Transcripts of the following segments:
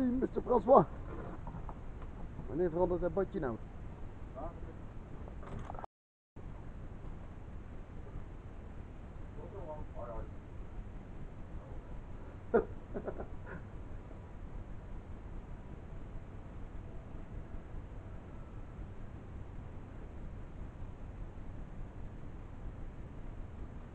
Hey, Mr. François. Wanneer verandert dat badje nou?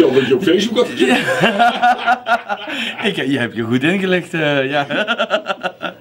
Vertel dat je op Facebook had gezien. Ik, je hebt je goed ingelicht, eh, ja.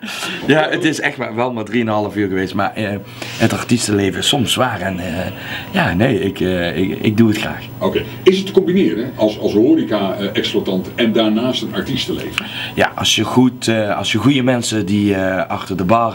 ja, het is echt wel maar 3,5 uur geweest, maar eh, het artiestenleven is soms zwaar en eh, ja, nee, ik, eh, ik, ik doe het graag. Oké, is het te combineren als, als horeca-exploitant en daarnaast een artiestenleven? Ja, als je, goed, als je goede mensen die achter de bar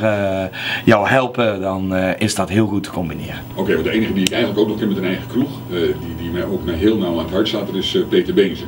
jou helpen, dan is dat heel goed te combineren. Oké, want de enige die ik eigenlijk ook nog ken met een eigen kroeg, die, die mij ook heel nauw aan het hart staat, dat is Peter Beense.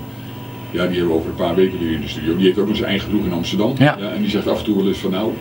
Ja, die hebben we over een paar weken weer in de studio. Die heeft ook nog zijn eigen kroeg in Amsterdam. Ja. en die zegt af en toe wel eens van nou,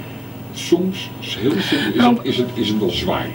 soms, heel is, Nou, het, is, het, is het wel zwaar.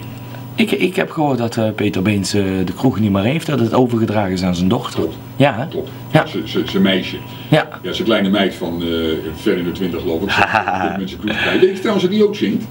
Ik, ik heb gehoord dat eh, Peter Beens eh, de kroeg niet meer heeft, dat het overgedragen is aan zijn dochter. Klopt. Ja, hè? Klopt. Ja. Zijn meisje. Ja. Ja, zijn kleine meid van eh, ver in de twintig geloof ik. Met zijn kroeg bij. Weet je trouwens dat die ook zingt?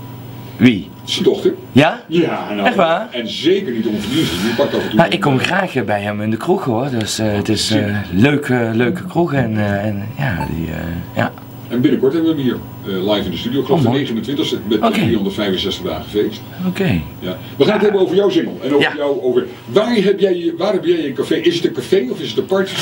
Wie? Zijn dochter. Ja? Ja, nou, Echt waar? En zeker niet onverdienstelijk. Die pakt af en toe. Nou, ik kom graag eh, bij hem in de kroeg hoor, dus eh, het is een leuke, leuke kroeg en, eh, en ja, die, eh, ja. En binnenkort hebben we hem hier eh, live in de studio. Ik geloof Oh, de mooi. 29 e met Oké. 365 dagen feest. Oké. Ja. We gaan het hebben over jouw single. En over Ja. jou, over, waar, heb jij, waar heb jij een café? Is het een café of is het een party?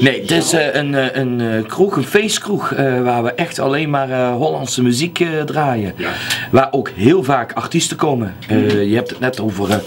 Nee, het is eh, een, eh, een kroeg, een feestkroeg, waar we echt alleen maar Hollandse muziek draaien. Ja. Waar ook heel vaak artiesten komen. Je hebt het net over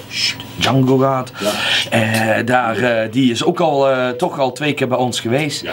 Django gehad. Eh, daar, die is ook al, toch al twee keer bij ons geweest.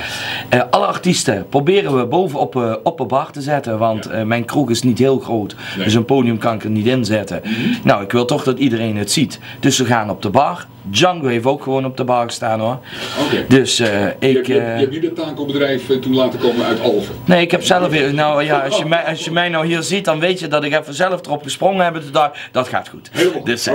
Ja. Alle artiesten proberen we boven op, op een bar te zetten, want eh, mijn kroeg is niet heel groot. Mhm. Dus een podium kan ik er niet in zetten. Nou, ik wil toch dat iedereen het ziet. Dus we gaan op de bar. Django heeft ook gewoon op de bar gestaan hoor. Oké. Dus eh, Je, ik. je, hebt- eh, je hebt niet dat takelbedrijf eh, toen laten komen uit Alphen. Nee, ik heb zelf weer. Nou ja, als je, mij, als je mij nou hier ziet, dan weet je dat ik even zelf erop gesprongen heb. Dat, dat gaat goed. Helemaal goed. Dus. Ja,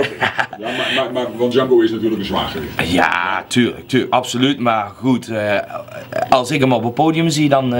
maar, maar, maar, want Django is natuurlijk een zwaargewicht. ja, tuurlijk, tuurlijk, absoluut. Maar goed, als ik hem op het podium zie, dan,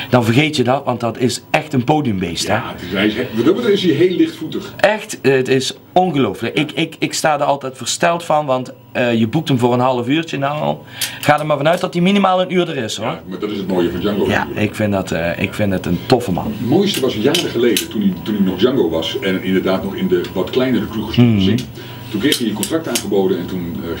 dan vergeet je dat. Want dat is echt een podiumbeest. Hè? Ja, het is, wat dat is hij heel lichtvoetig. Echt, het is ongelooflijk. Ik, ik, ik sta er altijd versteld van, want eh, je boekt hem voor een half uurtje. Nou, al. ga er maar vanuit dat hij minimaal een uur er is hoor. Ja, maar dat is het mooie van Django. Ja, ik vind, dat, eh, ik vind het een toffe man. Het mooiste was jaren geleden, toen hij, toen hij nog Django was en inderdaad nog in de wat kleinere kroegen stond zingen. Toen kreeg hij een contract aangeboden en toen eh,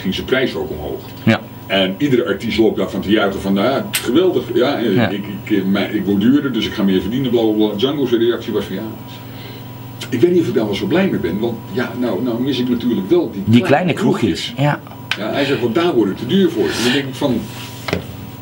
ging zijn prijs ook omhoog. Ja. En iedere artiest loopt daarvan te juichen van, nou ja, geweldig, ja, Ja. Ik, ik, mij- ik word duurder, dus ik ga meer verdienen, bla bla bla. Django's reactie was van, ja, ik weet niet of ik daar wel zo blij mee ben, want ja, nou, nou mis ik natuurlijk wel die, Die kleine kroegjes. Ja. Ja, hij zegt, want daar word ik te duur voor. En dan denk ik van,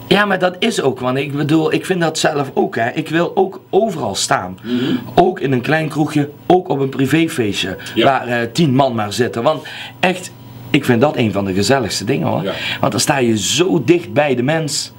Ja, maar dat is ook, want ik bedoel, ik vind dat zelf ook. Hè. Ik wil ook overal staan. Mhm. Ook in een klein kroegje, ook op een privéfeestje, Ja. waar eh, tien man maar zitten. Want echt, ik vind dat een van de gezelligste dingen hoor. Ja. Want dan sta je zo dicht bij de mens.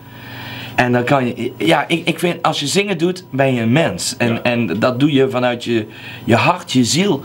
En dan kan je, ja, ik, ik vind als je zingen doet, ben je een mens. En, Ja. en dat doe je vanuit je, je hart, je ziel.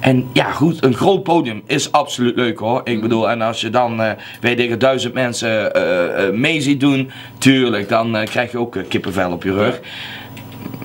En ja, goed, een groot podium is absoluut leuk hoor. Mhm. Ik bedoel, en als je dan, eh weet ik, duizend mensen eh, mee ziet doen, tuurlijk, dan krijg je ook kippenvel op je rug.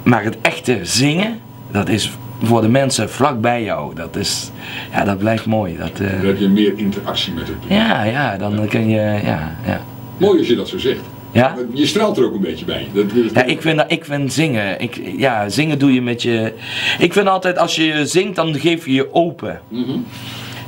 Maar het echte zingen, dat is voor de mensen vlak bij jou. Dat is, ja, dat blijft mooi. Dat, dan heb je meer interactie met het publiek. ja, ja, dan kun je, ja, ja. Mooi als je dat zo zegt. Ja? Je straalt er ook een beetje bij. Dat, Ja, ik vind, ik vind zingen, ik, ja, zingen doe je met je... Ik vind altijd, als je zingt, dan geef je je open. Mhm.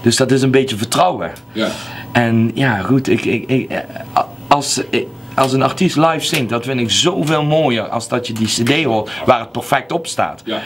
Dus dat is een beetje vertrouwen. Ja. En ja, goed, ik, ik, ik, als, als een artiest live zingt, dat vind ik zoveel mooier als dat je die cd hoort waar het perfect op staat. Ja.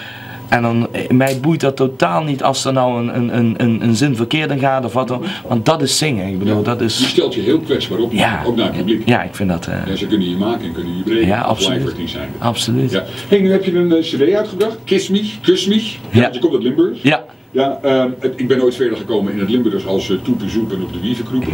En dan, eh, mij boeit dat totaal niet als er nou een, een, een, een, zin verkeerd in gaat of wat dan. Want dat is zingen. Ik bedoel, dat Je is... stelt je heel kwetsbaar op, Ja, ook naar het publiek. ja, ik vind dat... eh, Ja, ze kunnen je maken en kunnen je breken Ja, absoluut. zijn. absoluut. Ja. Hey, nu heb je een eh, cd uitgebracht, Kiss Me, Kus Me. Ja. Ja. Je komt uit Limburg. Ja. Ja, ehm, ik ben nooit verder gekomen in het Limburgs als uh, Toepe Zoep en op de Wievenkroepen.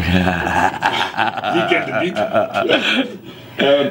Wie kent het niet? Ehm,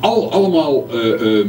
al, allemaal eh, ehm,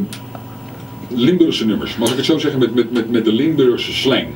Limburgse nummers, mag ik het zo zeggen, met, met, met, met de Limburgse slang.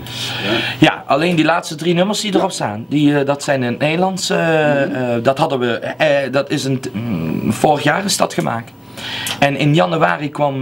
Ja? Ja, alleen die laatste drie nummers die erop staan, die, eh, dat zijn in het Nederlands. eh, eh, dat hadden we, dat is een, mm, vorig jaar is dat gemaakt. En in januari kwam,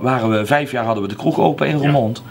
waren we vijf jaar hadden we de kroeg open in Roermond.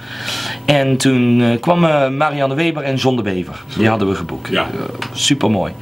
En toen kwamen Marianne Weber en John de Bever. Die hadden we geboekt. Ja. super mooi.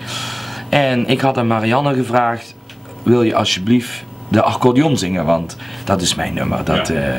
En ik had aan Marianne gevraagd, wil je alsjeblieft de accordeon zingen, want dat is mijn nummer. Dat, Ja. eh,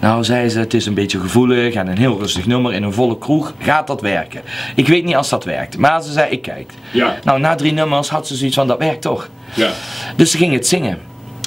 nou, zei ze, het is een beetje gevoelig en een heel rustig nummer in een volle kroeg. Gaat dat werken? Ik weet niet als dat werkt, maar ze zei, ik kijk. Ja, Nou, na drie nummers had ze zoiets van, dat werkt toch. ja. Dus ze ging het zingen.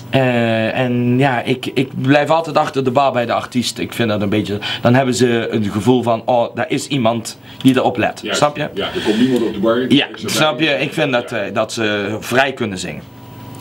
Eh, en ja, ik, ik blijf altijd achter de bar bij de artiest. Ik vind dat een beetje. Dan hebben ze een gevoel van: oh, daar is iemand die erop let. Juist. Snap je? Ja, er komt niemand op de bar. Ja, snap je? Ik vind dat, eh, dat ze vrij kunnen zingen.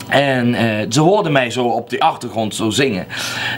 En eh, ze hoorden mij zo op die achtergrond zo zingen.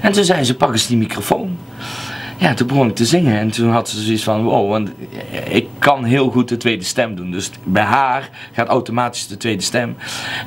En toen zei ze, pak eens die microfoon. Ja, toen begon ik te zingen en toen had ze zoiets van, wow, want ik kan heel goed de tweede stem doen. Dus bij haar gaat automatisch de tweede stem.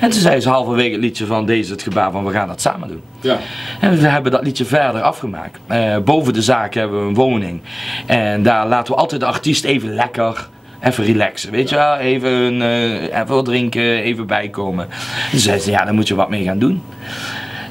En toen zei ze halverwege het liedje van, deze het gebaar van, we gaan dat samen doen. Ja, En we hebben dat liedje verder afgemaakt. Eh, boven de zaak hebben we een woning. En daar laten we altijd de artiest even lekker, even relaxen. Weet je wel, even, eh, even wat drinken, even bijkomen. Toen zei ze, ja, daar moet je wat mee gaan doen.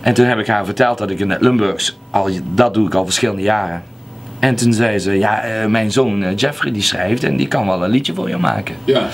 En toen heb ik haar verteld dat ik in het Lumburgs, al, dat doe ik al verschillende jaren. En toen zei ze, ja, eh, mijn zoon eh, Jeffrey die schrijft en die kan wel een liedje voor je maken. ja,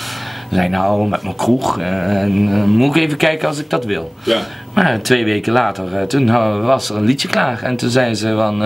zei, nou, met mijn kroeg, eh, en, eh, moet ik even kijken als ik dat wil. ja. Maar twee weken later, eh, toen eh, was er een liedje klaar. En toen zei ze van,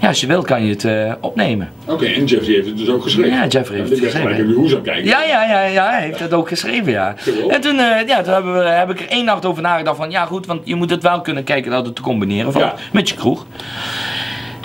ja, als je wil kan je het opnemen. Oké, en Jeffrey heeft het dus ook geschreven. Ja, Jeffrey heeft Ja, het geschreven. kijken. Ja, ja, ja, ja, hij heeft het ook geschreven, ja. En toen, ja, toen hebben we, heb ik er één nacht over nagedacht van, ja goed, want je moet het wel kunnen kijken dat het te combineren van, Ja. met je kroeg.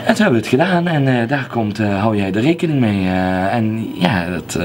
En toen hebben we het gedaan en eh, daar komt, eh, hou jij de rekening mee. eh, en ja, dat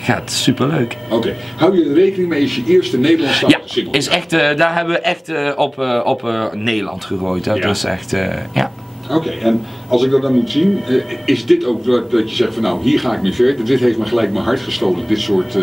gaat superleuk. Oké, hou je er rekening mee, is je eerste Nederlandstalige Ja, single. is echt, daar hebben we echt op, op Nederland gegooid. Hè. Ja. Dat is echt, ja. Oké, en als ik dat dan moet zien, is dit ook dat, dat je zegt van nou, hier ga ik mee verder. Dit heeft me gelijk mijn hart gestolen, dit soort...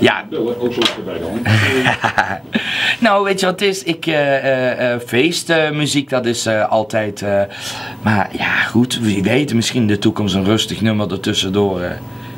Ja. Ook zo dan. Nou, weet je wat het is? Ik, eh, eh, eh, feestmuziek, dat is altijd. maar ja, goed, wie weet, misschien in de toekomst een rustig nummer ertussendoor.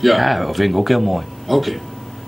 Ja. ja, dat vind ik ook heel mooi. Oké,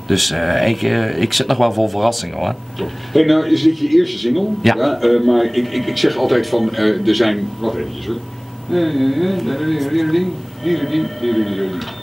Dus ik, ik zit nog wel vol verrassingen hoor. top. Hey, nou is dit je eerste single, Ja. maar ik, ik, ik zeg altijd van, er zijn, wat eventjes hoor.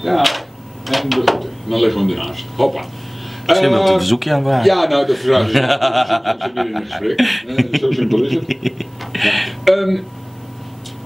Ja, en de grote. En dan leggen we hem ernaast. Hoppa. U Eh, een verzoekje aanvragen. Ja, nou, dat vraag. Dat in een gesprek. Eh, Zo simpel is het. Ja. Ehm,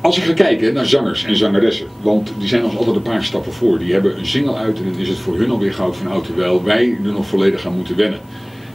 als ik ga kijken naar zangers en zangeressen, want die zijn ons altijd een paar stappen voor. Die hebben een single uit en dan is het voor hun alweer goud van oud, terwijl wij er nog volledig gaan moeten wennen.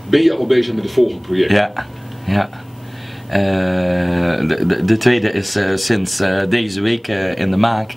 Ben je al bezig met het volgende project? Ja, ja. Eh, de, de, de tweede is sinds deze week in de maak.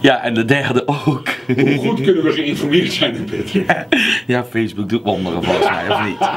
Ja, en de derde ook. Hoe goed kunnen we geïnformeerd zijn in Patrick? Ja, Facebook doet wonderen volgens mij, of niet?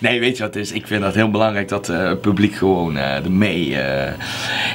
nee, weet je wat het is? Ik vind dat heel belangrijk dat eh, het publiek gewoon eh er mee... eh,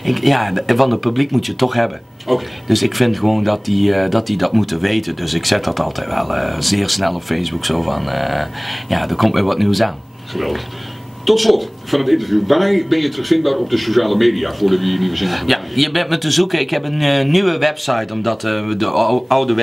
ik, ja, de- van het publiek moet je het toch hebben. Oké, Dus ik vind gewoon dat die, dat die dat moeten weten. Dus ik zet dat altijd wel zeer snel op Facebook zo van... ja, er komt weer wat nieuws aan. geweldig. Tot slot van het interview, waar ben je terugvindbaar op de sociale media voordat we je nieuwe gaan Ja? Je bent me te zoeken. Ik heb een eh, nieuwe website, omdat eh, de ou- oude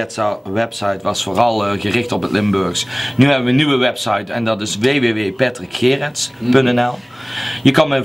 website was vooral eh, gericht op het Limburgs. Nu hebben we een nieuwe website en dat is www.patrickgerets.nl. Je kan me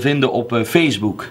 vinden op Facebook,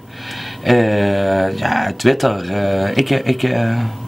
ja, Twitter. ik, ik,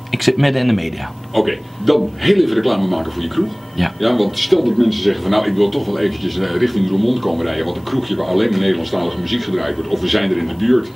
ik zit midden in de media. Oké, dan heel even reclame maken voor je kroeg. Ja. Ja, want stel dat mensen zeggen van nou ik wil toch wel eventjes eh, richting Roermond komen rijden, want een kroegje waar alleen maar Nederlandstalige muziek gedraaid wordt, of we zijn er in de buurt.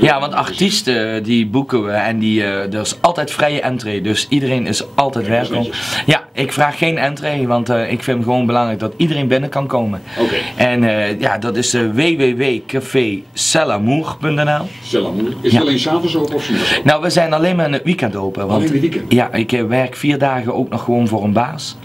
Ja, want artiesten die boeken we en die, eh, er is altijd vrije entree, dus iedereen is altijd Ja, dat welkom. Ja, ik vraag geen entree, want eh, ik vind het gewoon belangrijk dat iedereen binnen kan komen. Oké, En eh, ja, dat is www.cafecellamour.nl Selamour. Is Ja. het alleen s'avonds open of open? Nou, we zijn alleen maar in het weekend open. Want, Alleen in het weekend? Ja, ik eh, werk vier dagen ook nog gewoon voor een baas.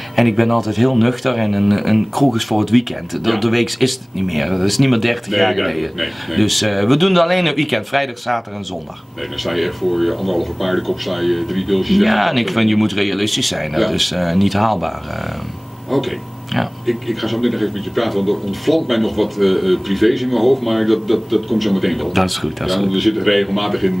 En ik ben altijd heel nuchter en een, een kroeg is voor het weekend. De, Ja. de week is het niet meer. Dat is niet meer 30 Nee, jaar geleden. nee, nee. Dus eh, we doen het alleen het weekend, vrijdag, zaterdag en zondag. Nee, dan sta je echt voor je anderhalve paardenkop, sta je drie beeldjes. Ja, en ik vind je moet realistisch zijn. Dat Ja. is eh, niet haalbaar. eh, Oké, ja. Ik, ik ga zo meteen nog even met je praten, want er ontvlamt mij nog wat uh, privés in mijn hoofd, maar dat, dat, dat komt zo meteen wel. Dat is goed, dat is ja, goed. We zitten regelmatig in,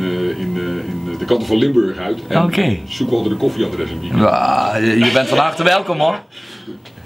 eh, in, in de kanten van Limburg uit en zoek zoeken altijd een koffieadres in Je bent van harte welkom hoor.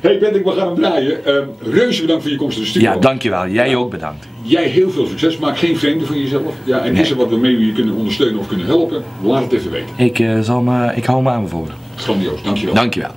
Hey Bendik, we gaan hem draaien. Ehm, reuze bedankt voor je komst in de studio. Ja, dankjewel. Jij ook bedankt. Jij heel veel succes. Maak geen vreemde van jezelf. Ja, en is er wat waarmee we je kunnen ondersteunen of kunnen helpen? Laat het even weten. Ik, zal me, ik hou me voor. Grandioos, dankjewel. Dankjewel.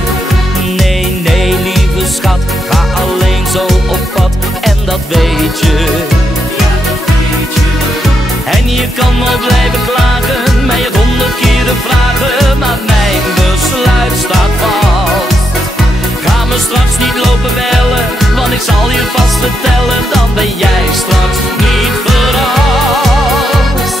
straks niet lopen bellen, want ik zal je vast vertellen, dan ben jij straks niet verrast.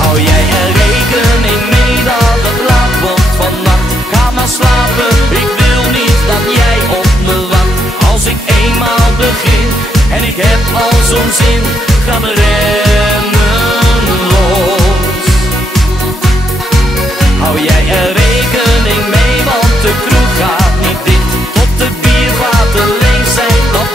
Hou jij er rekening mee dat het laat wordt vannacht? Ga maar slapen, ik wil niet dat jij op me wacht. Als ik eenmaal begin en ik heb al zo'n zin, ga maar